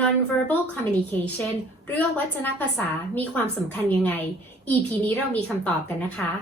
nonverbal communication เรื่องวัจนภาษามีความสำคัญยังไง EP นี้เรามีคำตอบกันนะคะ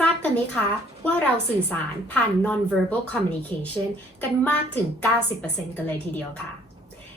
ทราบกันไหมคะว่าเราสื่อสารผ่าน nonverbal communication กันมากถึง 90%กันเลยทีเดียวค่ะ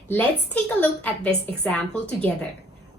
Let's take a look at this example together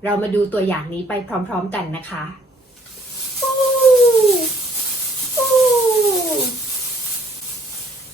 เรามาดูตัวอย่างนี้ไปพร้อมๆกันนะคะ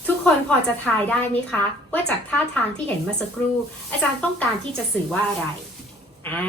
ทุกคนพอจะทายได้ไหมคะ ว่าจากท่าทางที่เห็นเมื่อสักครู่ อาจารย์ต้องการที่จะสื่อว่าอะไรอ่า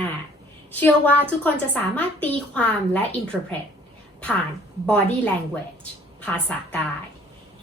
เชื่อว่าทุกคนจะสามารถตีความและ interpret ผ่าน body language ภาษากาย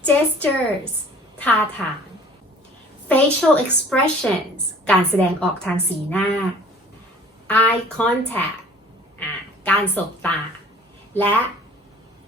gestures ท่าทาง facial expressions การแสดงออกทางสีหน้า eye contact การสบตา และ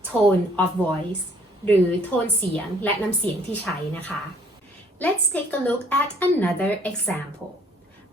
tone of voice หรือโทนเสียงและน้ำเสียงที่ใช้นะคะ Let's take a look at another example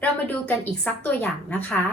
เรามาดูกันอีกสักตัวอย่างนะคะ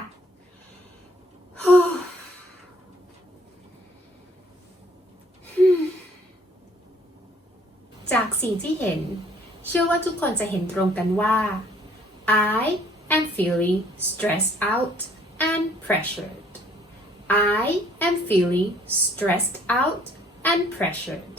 จากสิ่งที่เห็น เชื่อว่าทุกคนจะเห็นตรงกันว่า I am feeling stressed out and pressured I am feeling stressed out and pressured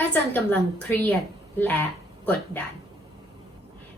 อาจารย์กำลังเครียดและกดดัน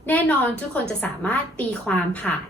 แน่นอนทุกคนจะสามารถตีความผ่าน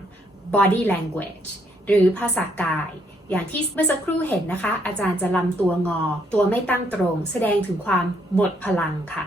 body language หรือภาษากาย อย่างที่เมื่อสักครู่เห็นนะคะ อาจารย์จะลำตัวงอ ตัวไม่ตั้งตรง แสดงถึงความหมดพลังค่ะ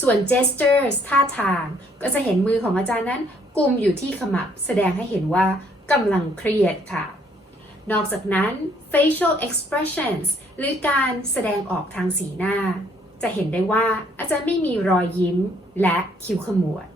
ส่วน gestures ท่าทาง ก็จะเห็นมือของอาจารย์นั้นกุมอยู่ที่ขมับแสดงให้เห็นว่ากำลังเครียดค่ะ นอกจากนั้น facial expressions หรือการแสดงออกทางสีหน้า จะเห็นได้ว่าอาจารย์ไม่มีรอยยิ้มและคิ้วขมวด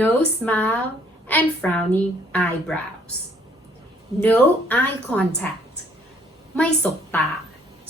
no smile and frowning eyebrows no eye contact ไม่สบตา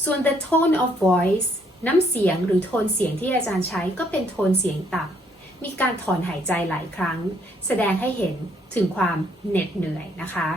ส่วน the tone of voice น้ำเสียงหรือโทนเสียงที่อาจารย์ใช้ก็เป็นโทนเสียงต่ำมีการถอนหายใจหลายครั้ง แสดงให้เห็นถึงความเหน็ดเหนื่อยนะคะ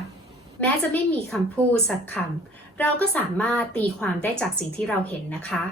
แม้จะไม่มีคำพูดสักคำเราก็สามารถตีความได้จากสิ่งที่เราเห็นนะคะ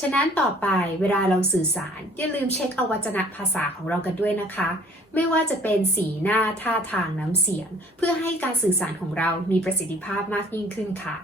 ฉะนั้นต่อไปเวลาเราสื่อสารอย่าลืมเช็คอวัจนภาษาของเรากันด้วยนะคะ ไม่ว่าจะเป็นสีหน้าท่าทางน้ำเสียง เพื่อให้การสื่อสารของเรามีประสิทธิภาพมากยิ่งขึ้นค่ะ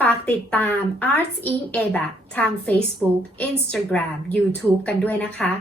ฝากติดตาม Arts in a b a c ทาง Facebook Instagram YouTube กันด้วยนะคะ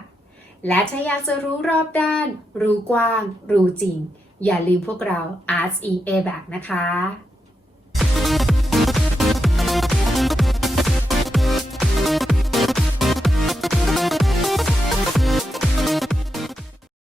และถ้าอยากจะรู้รอบด้าน รู้กว้าง รู้จริง อย่าลืมพวกเรา Arts in a b a c นะคะ